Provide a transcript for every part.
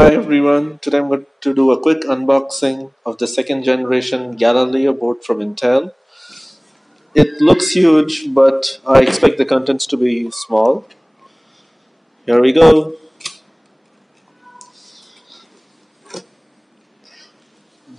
Hi everyone, today I'm going to do a quick unboxing of the second generation Galileo board from Intel. It looks huge, but I expect the contents to be small. Here we go.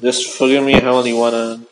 Just forgive me, have only one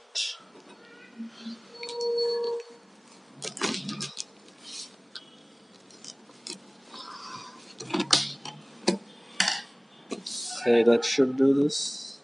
Okay, that should do this.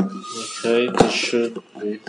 Okay, this should be.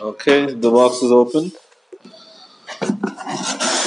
Okay, the box is open.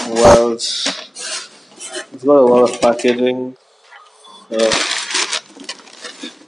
Well, it's got a lot of packaging. Uh,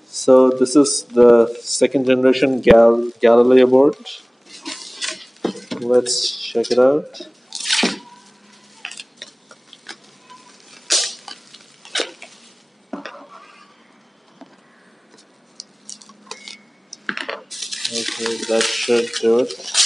so this is the second generation Gal Galileo board. Let's check it out. Okay, that should do it.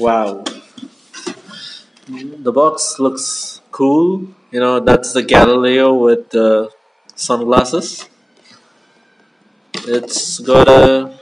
Wow. The box looks cool. You know, that's the Galileo with the sunglasses. It's got a.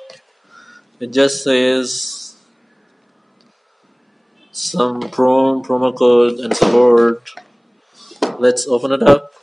It just says some pro, promo code and support. Let's open it up.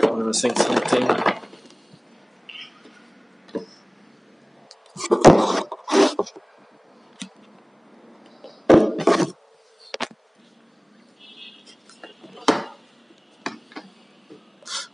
I'm missing something.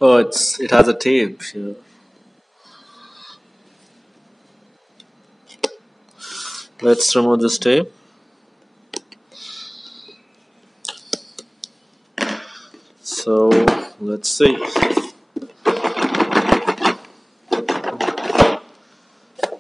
Oh, it's it has a tape here. Let's remove this tape. So let's see.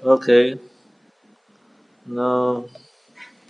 Okay. Now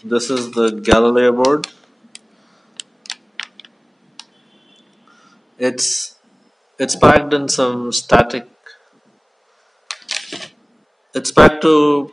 this is the Galileo board. It's it's packed in some static. It's packed to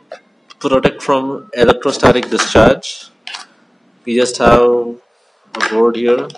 protect from electrostatic discharge. We just have a board here,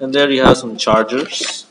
and there you have some chargers,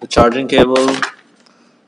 the charging cable,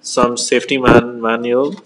some safety man manual.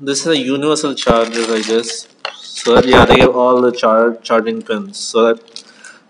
This is a universal charger, I guess. So that yeah, they have all the char charging pins, so that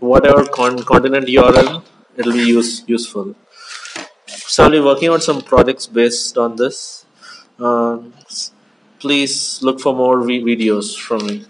whatever con- continent you are in, it'll be use- useful. So I'll be working on some projects based on this. Um, please look for more vi- videos from me.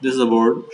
This is the board.